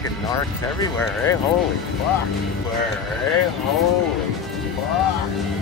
narcs everywhere, eh? Holy fuck. Where, eh? Holy fuck.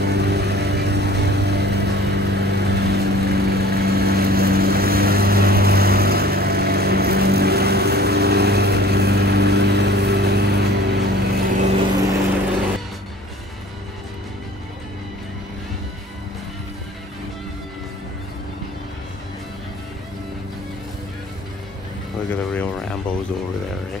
Look at the real Rambos over there, eh?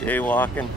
Jaywalking.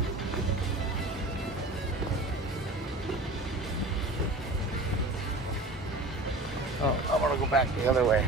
Oh, I want to go back the other way.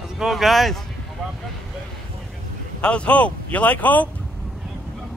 How's it going, guys? How's Hope? You like Hope?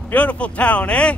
Beautiful town, eh?